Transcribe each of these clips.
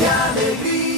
Qué alegría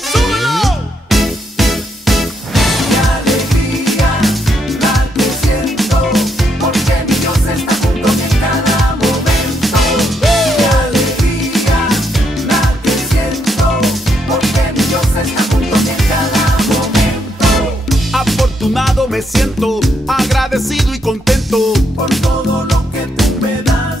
me siento, agradecido y contento Por todo lo que tú me das.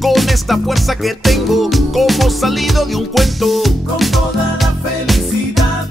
con esta fuerza que tengo, como salido de un cuento. Con toda la felicidad.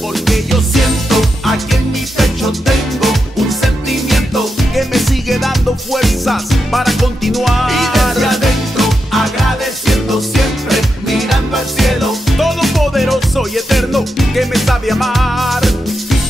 Porque yo siento aquí en mi pecho tengo un sentimiento que me sigue dando fuerzas para continuar. Y desde adentro agradeciendo siempre. Mirando al cielo. Todopoderoso y eterno que me sabe amar,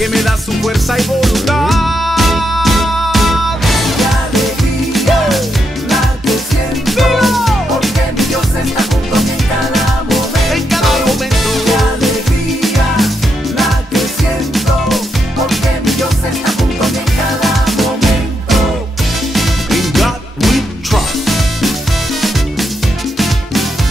que me da su fuerza y voluntad.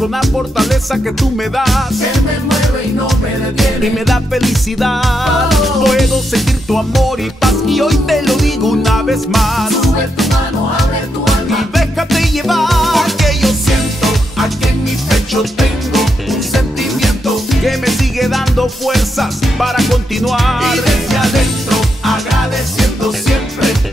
Con la fortaleza que tú me das. Se me mueve y no me detiene. y me da felicidad. Puedo sentir tu amor y paz y hoy te lo digo una vez más. Sube tu mano, abre tu Y alma. déjate llevar, Porque yo siento aquí en mi pecho tengo un sentimiento. que me sigue dando fuerzas para continuar. Y desde adentro agradeciendo siempre,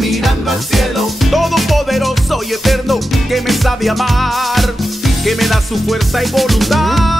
mirando al cielo. Todopoderoso y eterno que me sabe amar, que me da su fuerza y voluntad.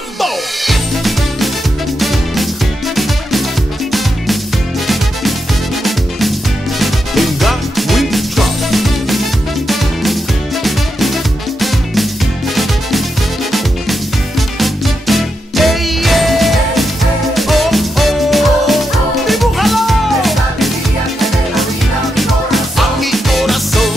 Mambo!